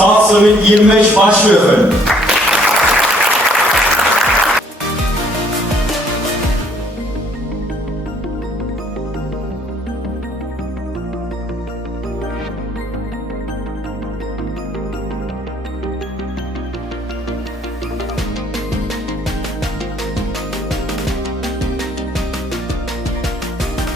South Summit 25 başlıyor efendim.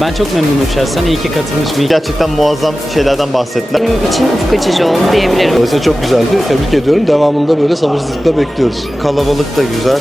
Ben çok memnunum şahsen. İyi ki katılmışım. Gerçekten muazzam şeylerden bahsettiler. benim için ufuk açıcı oldu diyebilirim. Dolayısıyla çok güzeldi. Tebrik ediyorum. Devamında böyle sabırsızlıkla bekliyoruz. Kalabalık da güzel.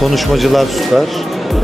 Konuşmacılar süper.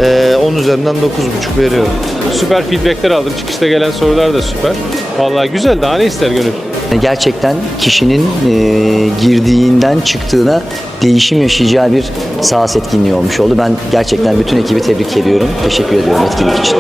Ee, 10 üzerinden 9,5 veriyorum. Süper feedbackler aldım. Çıkışta gelen sorular da süper. Vallahi güzel. Daha ne ister gönül? Gerçekten kişinin e, girdiğinden çıktığına değişim yaşayacağı bir sahas etkinliği olmuş oldu. Ben gerçekten bütün ekibi tebrik ediyorum. Teşekkür ediyorum etkinlik için.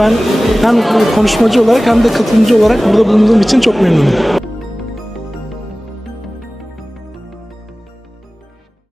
Ben hem konuşmacı olarak hem de katılımcı olarak burada bulunduğum için çok memnunum.